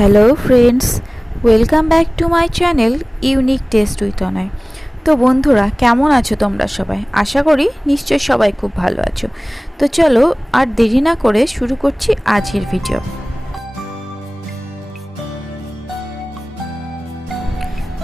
Hello friends, welcome back to my channel unique taste with Anay. তো বন্ধুরা, কেমন আছো তোমরা সবাই? আশা করি নিশ্চয়ই সবাই খুব ভালো আছো। তো চলো আর দেরি না করে শুরু করছি আজকের ভিডিও।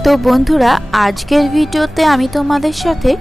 তো বন্ধুরা, আজকের ভিডিওতে আমি তোমাদের সাথে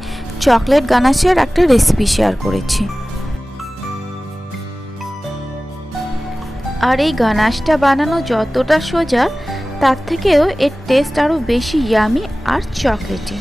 চকলেট গানাশের একটা রেসিপি শেয়ার করেছি। আর এই গানাশটা বানানো যতটা সোজা, তার থেকেও এর টেস্ট আরও বেশি ইয়ামি আর চকলেটি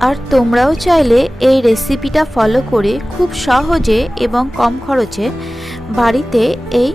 আর তোমরাও চাইলে এই রেসিপিটা ফলো করে খুব সহজে এবং কম খরচে বাড়িতে এই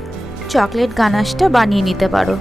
চকলেট গানাশটা বানিয়ে নিতে পারো।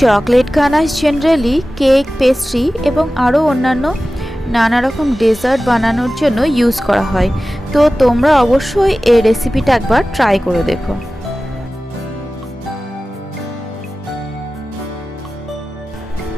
Chocolate ganache generally cake pastry এবং আরও অন্যান্য নানা রকম ডেজার্ট বানানোর জন্য ইউজ করা হয়। তো তোমরা অবশ্যই এই রেসিপিটা একবার ট্রাই করে দেখো।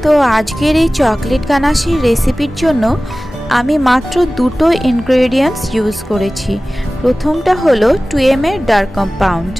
তো আজকের এই চকলেট গানাশির রেসিপির জন্য আমি মাত্র দুটো ইনগ্রেডিয়েন্টস ইউজ করেছি। প্রথমটা হলো টু এম এর ডার্ক কম্পাউন্ড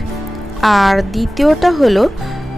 আর দ্বিতীয়টা হলো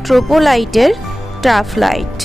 ট্রোপোলাইটের টাফ লাইট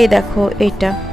এই দেখো এটা।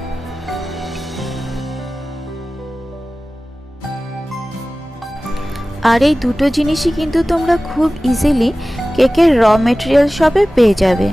আর এই দুটো জিনিসই কিন্তু তোমরা খুব ইজিলি কেকের র মেটেরিয়াল শপে পেয়ে যাবে।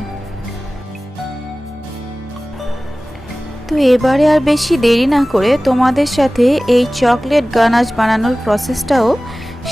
তো এবারে আর বেশি দেরি না করে তোমাদের সাথে এই চকলেট গানাজ বানানোর প্রসেসটাও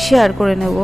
শেয়ার করে নেব।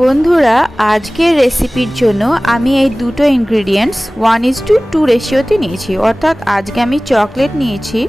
বন্ধুরা, আজকের রেসিপির জন্য আমি এই দুটো ingredients one is to two রেশিওতে নিয়েছি। অর্থাৎ আজকে আমি চকলেট নিয়েছি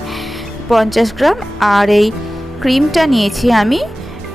পঞ্চাশ গ্রাম আর এই ক্রিমটা নিয়েছি আমি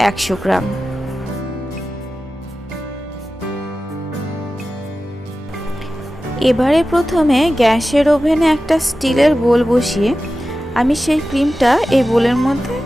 একশো গ্রাম। এবারে প্রথমে গ্যাসের ওভেনে একটা স্টিলের বোল বসিয়ে আমি সেই ক্রিমটা এই বোলের মধ্যে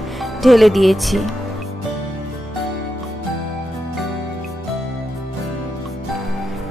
ঢেলে দিয়েছি।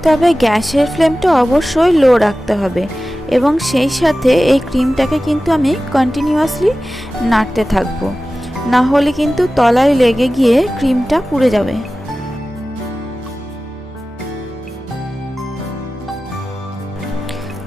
তবে গ্যাসের ফ্লেমটা অবশ্যই লো রাখতে হবে এবং সেই সাথে এই ক্রিমটাকে কিন্তু আমি কন্টিনিউয়াসলি নাড়তে থাকব। না হলে কিন্তু তলায় লেগে গিয়ে ক্রিমটা পুড়ে যাবে।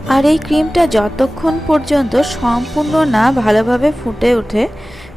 আর এই ক্রিমটা যতক্ষণ পর্যন্ত সম্পূর্ণ না ভালোভাবে ফুটে ওঠে,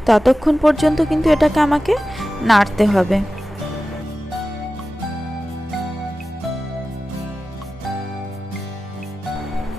ততক্ষণ পর্যন্ত কিন্তু এটাকে আমাকে নাড়তে হবে।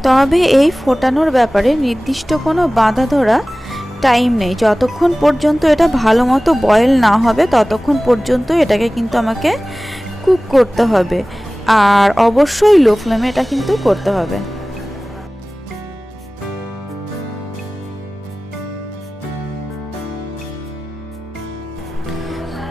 তবে এই ফোটানোর ব্যাপারে নির্দিষ্ট কোনো বাধা ধরা টাইম নেই। যতক্ষণ পর্যন্ত এটা ভালো মতো বয়েল না হবে, ততক্ষণ পর্যন্ত এটাকে কিন্তু আমাকে কুক করতে হবে। আর অবশ্যই লো ফ্লেমে এটা কিন্তু করতে হবে।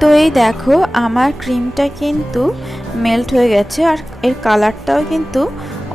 তো এই দেখো, আমার ক্রিমটা কিন্তু মেল্ট হয়ে গেছে আর এর কালারটাও কিন্তু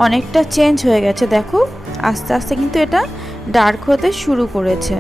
অনেকটা চেঞ্জ হয়ে গেছে। দেখো, আস্তে আস্তে কিন্তু এটা ডার্ক হতে শুরু করেছে।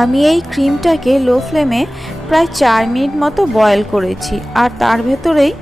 আমি এই ক্রিমটাকে লো ফ্লেমে প্রায় চার মিনিট মতো বয়েল করেছি। আর তার ভেতরেই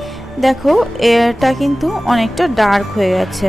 দেখো এটা কিন্তু অনেকটা ডার্ক হয়ে গেছে।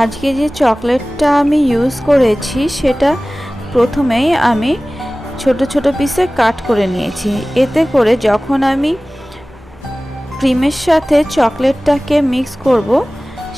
আজকে যে চকলেটটা আমি ইউজ করেছি, সেটা প্রথমেই আমি ছোট ছোট পিসে কাট করে নিয়েছি। এতে করে যখন আমি ক্রিমের সাথে চকলেটটাকে মিক্স করব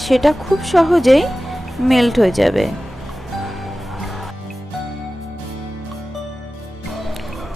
সেটা খুব সহজেই মেল্ট হয়ে যাবে।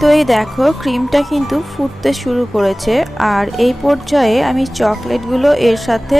তো এই দেখো ক্রিমটা কিন্তু ফুটতে শুরু করেছে। আর এই পর্যায়ে আমি চকলেটগুলো এর সাথে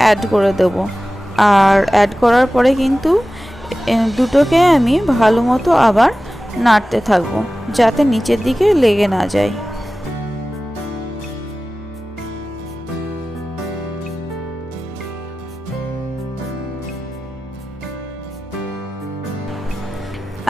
অ্যাড করে দেব। আর অ্যাড করার পরে কিন্তু দুটোকে আমি ভালো মতো আবার নাড়তে থাকব, যাতে নিচের দিকে লেগে না যায়।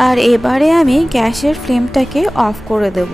আর এবারে আমি গ্যাসের ফ্লেমটাকে অফ করে দেব।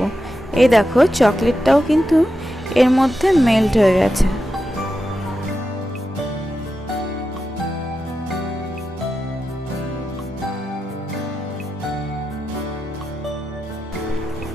এই দেখো, চকলেটটাও কিন্তু এর মধ্যে মেল্ট হয়ে গেছে।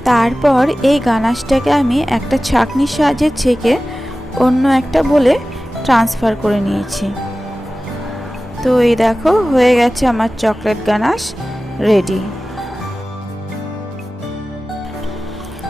তারপর এই গানাশটাকে আমি একটা ছাঁকনির সাহায্যে ছেঁকে অন্য একটা বলে ট্রান্সফার করে নিয়েছি। তো এই দেখো, হয়ে গেছে আমার চকলেট গানাশ। রেডি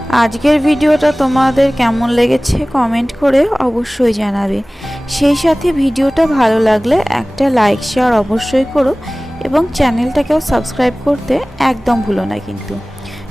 আজকের ভিডিওটা তোমাদের কেমন লেগেছে কমেন্ট করে অবশ্যই জানাবে। সেই সাথে ভিডিওটা ভালো লাগলে একটা লাইক শেয়ার অবশ্যই করো এবং চ্যানেলটাকেও সাবস্ক্রাইব করতে একদম ভুলো না কিন্তু।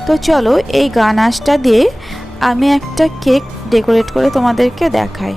তো চলো এই গান গানাশটা দিয়ে আমি একটা কেক ডেকোরেট করে তোমাদেরকে দেখাই।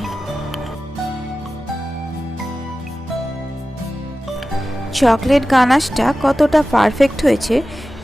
চকলেট গানাশটা কতটা পারফেক্ট হয়েছে,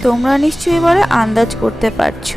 তোমরা নিশ্চয়ই এবারে আন্দাজ করতে পারছ।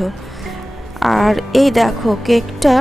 আর এই দেখো, কেকটা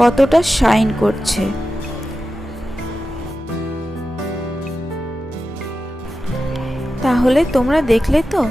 কতটা শাইন করছে। তাহলে তোমরা দেখলে তো,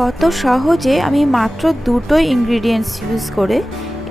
কত সহজে আমি মাত্র দুটো ইনগ্রিডিয়েন্টস ইউজ করে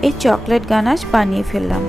এই চকলেট গানাশ বানিয়ে ফেললাম।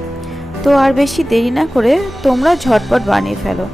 তো আর বেশি দেরি না করে তোমরা ঝটপট বানিয়ে ফেলো।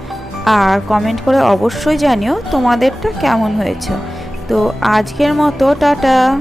আর কমেন্ট করে অবশ্যই জানিও তোমাদেরটা কেমন হয়েছে। তো আজকের মতো টাটা।